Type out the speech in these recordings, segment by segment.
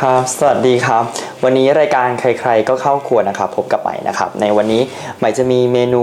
ครับ สวัสดีครับ วันนี้รายการใครๆก็เข้าครัวนะครับ พบกับใหม่นะครับ ในวันนี้ใหม่จะมีเมนู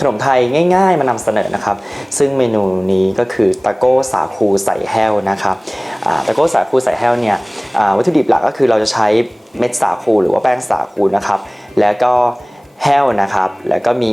ขนมไทยง่าย ๆ มานำเสนอนะครับ ซึ่งเมนูนี้ก็คือตะโก้สาคูใส่แห้วนะครับตะโก้สาคูใส่แห้วเนี่ยวัตถุดิบหลักก็คือเราจะใช้เม็ดสาคูหรือว่าแป้งสาคูนะครับ แล้วก็แห้วนะครับ แล้วก็มี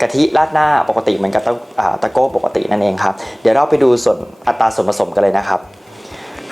กะทิราดหน้าปกติเหมือนกับตะอ่าตะโก้ปกตินั่นเองครับ เดี๋ยวเราไปดูส่วนอัตราส่วนผสมกันเลยนะครับ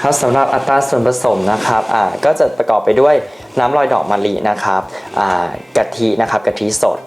ครับสำหรับอัตราส่วนผสมนะครับอ่าก็จะประกอบไปด้วยน้ำลอยดอกมะลินะครับอ่ากะทินะครับกะทิสด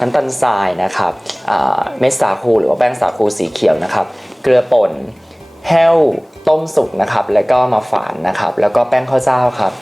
น้ำตาลทรายนะครับอ่าเม็ดสาคูหรือว่าแป้งสาคูสีเขียวนะครับ เกลือป่นแห้วต้มสุกนะครับ แล้วก็มาฝานนะครับ แล้วก็แป้งข้าวเจ้าครับ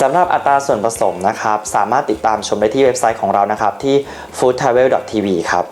สำหรับอัตราส่วนผสมนะครับ สามารถติดตามชมได้ที่เว็บไซต์ของเรานะครับที่ foodtravel.tv ครับ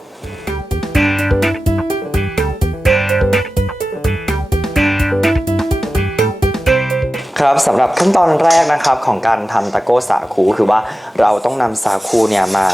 ครับสำหรับขั้นตอนแรกนะครับของการทำตะโก้สาคูคือว่าเราต้องนำสาคูเนี่ยมา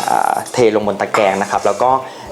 เทลงบนตะแกรงนะครับ แล้วก็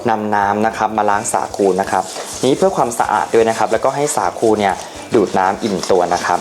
นำน้ำนะครับมาล้างสาคูนะครับ นี้เพื่อความสะอาดด้วยนะครับ แล้วก็ให้สาคูเนี่ยดูดน้ำอิ่มตัวนะครับ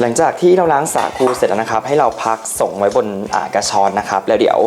หลังจากที่เราล้างสาคูเสร็จแล้วนะครับ ให้เราพักส่งไว้บนอ่ากระชอนนะครับ แล้วเดี๋ยว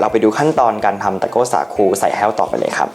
เราไปดูขั้นตอนการทำตะโก้สาคูใส่แห้วต่อไปเลยครับ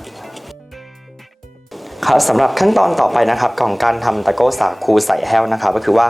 ครับสำหรับขั้นตอนต่อไปนะครับของการทำตะโก้สาคูใส่แห้วนะครับ ก็คือว่า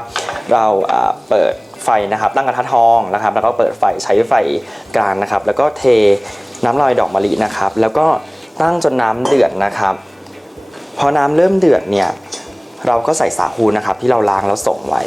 เราเปิดไฟนะครับตั้งกระทะทองนะครับ แล้วก็เปิดไฟใช้ไฟกลางนะครับ แล้วก็เทน้ำลอยดอกมะลินะครับ แล้วก็ตั้งจนน้ำเดือดนะครับ พอน้ำเริ่มเดือดเนี่ยเราก็ใส่สาคูนะครับ ที่เราล้างแล้วส่งไว้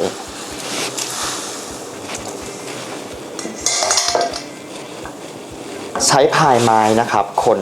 ใช้พายไม้นะครับ คน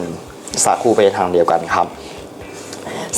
สาคูไปทางเดียวกันครับ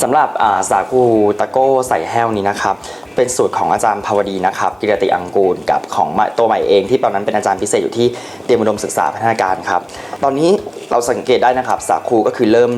สำหรับสาคูตะโก้ใส่แห้วนี้นะครับ เป็นสูตรของอาจารย์ภาวดีนะครับกิรติอังกูลกับของตัวใหม่เอง ที่ตอนนั้นเป็นอาจารย์พิเศษอยู่ที่เตรียมอุดมศึกษาพัฒนาการครับ ตอนนี้เราสังเกตได้นะครับ สาคูก็คือเริ่ม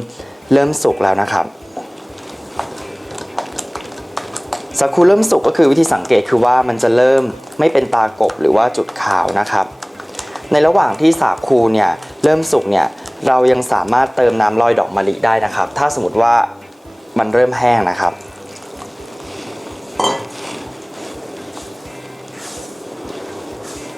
เริ่มสุกแล้วนะครับสาคูเริ่มสุกก็คือวิธีสังเกตคือว่ามันจะเริ่มไม่เป็นตากบหรือว่าจุดขาวนะครับ ในระหว่างที่สาคูเนี่ยเริ่มสุกเนี่ยเรายังสามารถเติมน้ำลอยดอกมะลิได้นะครับ ถ้าสมมติว่า มันเริ่มแห้งนะครับ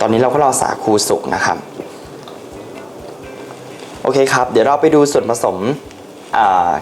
ตอนนี้เราก็รอสาคูสุกนะครับ โอเคครับ เดี๋ยวเราไปดูส่วนผสม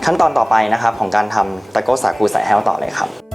ขั้นตอนต่อไปนะครับ ของการทำตะโก้สาคูใส่แห้วต่อเลยครับ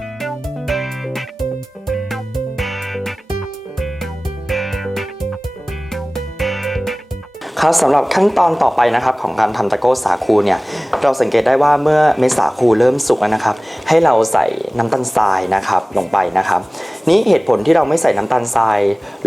ครับสำหรับขั้นตอนต่อไปนะครับของการทำตะโก้สาคูเนี่ยเราสังเกตได้ว่าเมื่อเม็ดสาคูเริ่มสุกแล้วนะครับ ให้เราใส่น้ำตาลทรายนะครับลงไปนะครับ นี่เหตุผลที่เราไม่ใส่น้ำตาลทราย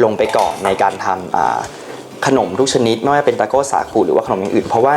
ลงไปก่อนในการทำอ่าขนมทุกชนิดไม่ว่าเป็นตะโก้สาคูหรือว่าขนมอย่างอื่น เพราะว่า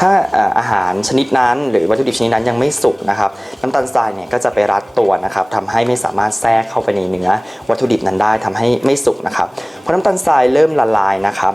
ถ้าอาหารชนิดนั้น หรือวัตถุดิบชนิดนั้นยังไม่สุกนะครับน้ำตาลทรายเนี่ยก็จะไปรัดตัวนะครับทำให้ไม่สามารถแทรกเข้าไปในเนื้อวัตถุดิบนั้นได้ทำให้ไม่สุกนะครับพอน้ำตาลทรายเริ่มละลายนะครับ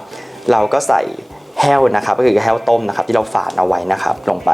เราก็ใส่แห้วนะครับ ก็คือแห้วต้มนะครับ ที่เราฝานเอาไว้นะครับ ลงไป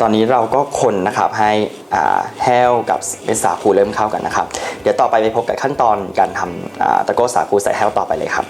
ตอนนี้เราก็คนนะครับให้แห้วกับเม็ดสาคูเริ่มเข้ากันนะครับ เดี๋ยวต่อไปไปพบกับขั้นตอนการทำตะโก้สาคูใส่แห้วต่อไปเลยครับ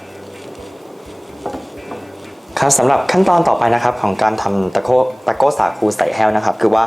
ครับสำหรับขั้นตอนต่อไปนะครับของการทำตะโก้ตะโก้สาคูใส่แห้วนะครับ คือว่า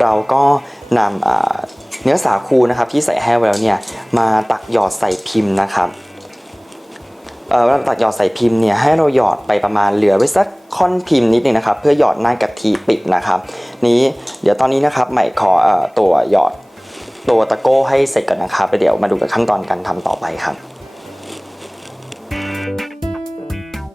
เราก็นำ เนื้อสาคูนะครับที่ใส่แห้วไว้แล้วเนี่ยมาตักหยอดใส่พิมพ์นะครับเอ่อเวลาตักหยอดใส่พิมพ์เนี่ยให้เราหยอดไปประมาณเหลือไว้สักค่อนพิมพ์นิดนึงนะครับ เพื่อหยอดหน้ากะทิปิดนะครับ นี้เดี๋ยวตอนนี้นะครับใหม่ขออตัวหยอดตัวตะโก้ให้เสร็จก่อนนะครับเดี๋ยวมาดูกับขั้นตอนการทำต่อไปครับ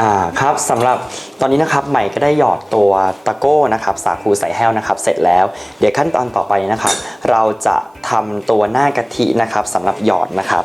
อ่าครับสำหรับตอนนี้นะครับใหม่ก็ได้หยอดตัวตะโก้นะครับสาคูใส่แห้วนะครับ เสร็จแล้ว เดี๋ยวขั้นตอนต่อไปนะครับ เราจะทำตัวหน้ากะทินะครับสำหรับหยอดนะครับ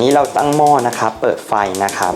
นี้เราตั้งหม้อนะครับ เปิดไฟนะครับ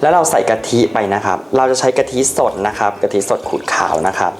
แล้วเราใส่กะทิไปนะครับ เราจะใช้กะทิสดนะครับกะทิสดขูดขาวนะครับ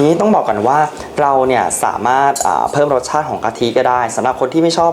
นี้ต้องบอกก่อนว่า เราเนี่ยสามารถเพิ่มรสชาติของกะทิก็ได้สำหรับคนที่ไม่ชอบ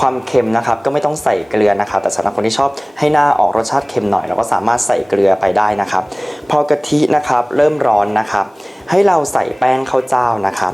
ความเค็มนะครับก็ไม่ต้องใส่เกลือนะครับ แต่สำหรับคนที่ชอบให้หน้าออกรสชาติเค็มหน่อยเราก็สามารถใส่เกลือไปได้นะครับ พอกะทินะครับเริ่มร้อนนะครับ ให้เราใส่แป้งข้าวเจ้านะครับ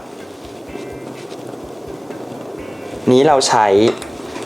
นี้เราใช้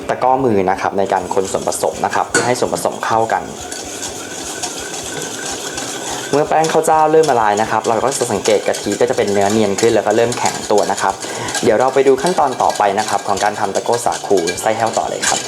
ตะก้อมือนะครับในการคนส่วนผสมนะครับเพื่อให้ส่วนผสมเข้ากัน มื่อแป้งข้าวเจ้าเริ่มละลายนะครับ เราก็จะสังเกตกะทิก็จะเป็นเนื้อเนียนขึ้นแล้วก็เริ่มแข็งตัวนะครับ เดี๋ยวเราไปดูขั้นตอนต่อไปนะครับ ของการทำตะโก้สาคูไส้แห้วต่อเลยครับ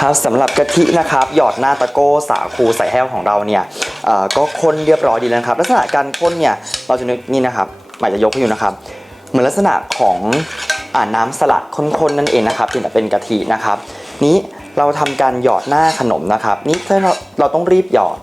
ครับสำหรับกะทินะครับหยอดหน้าตะโก้สาคูใส่แห้วของเราเนี่ยก็ข้นเรียบร้อยดีแล้วครับ ลักษณะการข้นเนี่ยเราจะนึกนี่นะครับหมายจะยกให้อยู่นะครับ เหมือนลักษณะของอน้ำสลัดข้นๆนั่นเองนะครับที่เป็นกะทินะครับ นี้เราทำการหยอดหน้าขนมนะครับ นี่ถ้าเราเราต้องรีบหยอด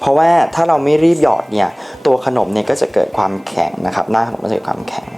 เพราะว่าถ้าเราไม่รีบหยอดเนี่ยตัวขนมเนี่ยก็จะเกิดความแข็งนะครับหน้าขนมก็จะเกิดความแข็ง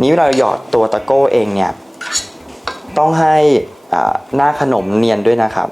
นี้เวลาหยอดตัวตะโก้เองเนี่ยต้องให้อ่าหน้าขนมเนียนด้วยนะครับ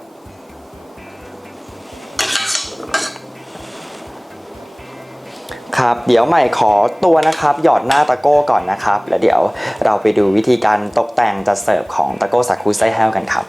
ครับเดี๋ยวใหม่ขอตัวนะครับ หยอดหน้าตะโก้ก่อนนะครับ แล้วเดี๋ยวเราไปดูวิธีการตกแต่งจัดเสิร์ฟของตะโก้สาคูไส้แห้วกันครับ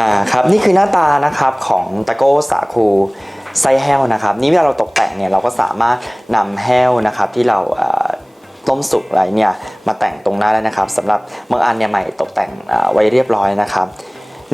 อ่าครับนี่คือหน้าตานะครับของตะโก้สาคูไส้แห้วนะครับ นี่เวลาเราตกแต่งเนี่ยเราก็สามารถนำแห้วนะครับที่เราต้มสุกอะไรเนี่ยมาแต่งตรงหน้าได้นะครับสำหรับบางอันเนี่ยใหม่ตกแต่งไว้เรียบร้อยนะครับ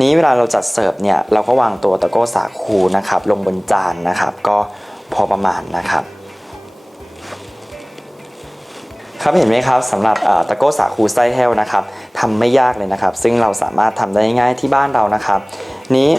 นี้เวลาเราจัดเสิร์ฟเนี่ยเราก็วางตัวตะโก้สาคูนะครับลงบนจานนะครับ ก็พอประมาณนะครับครับเห็นไหมครับสำหรับตะโก้สาคูไส้แห้วนะครับ ทำไม่ยากเลยนะครับ ซึ่งเราสามารถทำได้ง่ายที่บ้านเรานะครับ นี้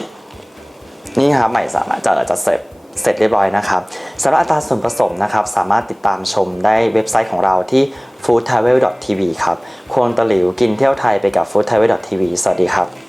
นี่ครับใหม่สามารถจะจะเสร็จเสร็จเรียบร้อยนะครับสำหรับอัตราส่วนผสมนะครับ สามารถติดตามชมได้เว็บไซต์ของเราที่ foodtravel.tv ครับควงตะหลิวกินเที่ยวไทยไปกับ foodtravel.tv สวัสดีครับ